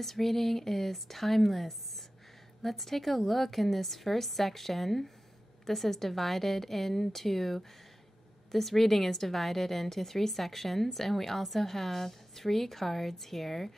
This reading is timeless. Let's take a look in this first section. This is divided into this reading is divided into three sections, and we also have three cards here.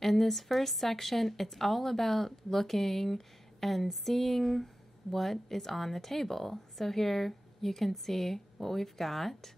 In this first section, it's all about looking and seeing what is on the table. So here you can see what we've got.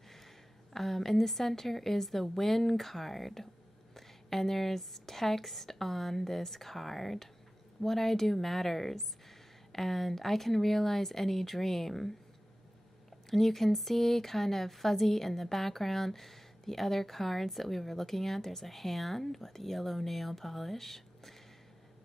Um, in the center is the win card, and there's text on this card. What I do matters, and I can realize any dream. And you can see kind of fuzzy in the background the other cards that we were looking at. There's a hand with yellow nail polish.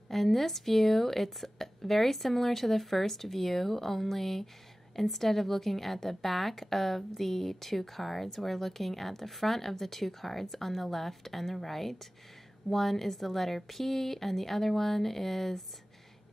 And this view, it's very similar to the first view, only instead of looking at the back of the two cards, we're looking at the front of the two cards on the left and the right. One is the letter P, and the other one is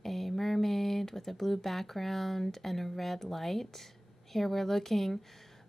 a mermaid with a blue background and a red light. Here we're looking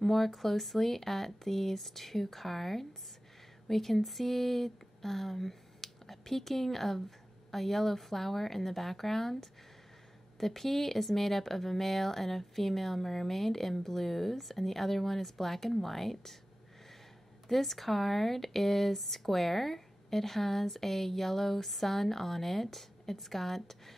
more closely at these two cards. We can see um, a peeking of a yellow flower in the background. The P is made up of a male and a female mermaid in blues, and the other one is black and white. This card is square it has a yellow sun on it. It's got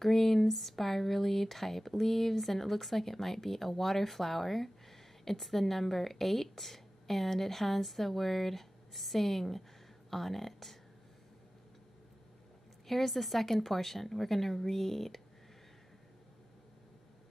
green spirally type leaves and it looks like it might be a water flower. It's the number 8 and it has the word sing on it. Here's the second portion. We're going to read.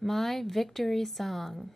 My victory song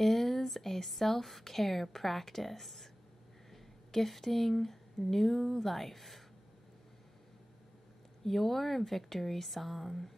is a self care practice, gifting new life. Your victory song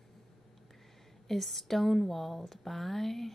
is stonewalled by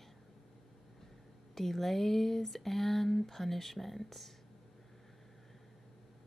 delays and punishment.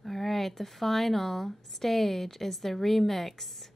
All right, the final stage is the remix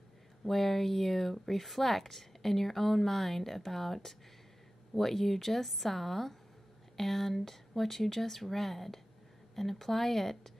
where you reflect in your own mind about what you just saw and what you just read and apply it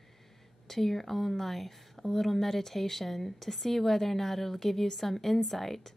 to your own life, a little meditation to see whether or not it'll give you some insight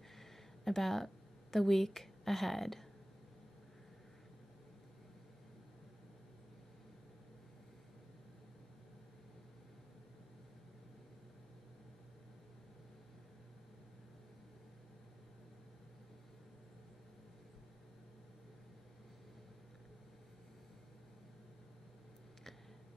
about the week ahead.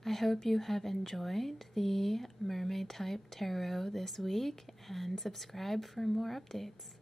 I hope you have enjoyed the Mermaid Type Tarot this week and subscribe for more updates.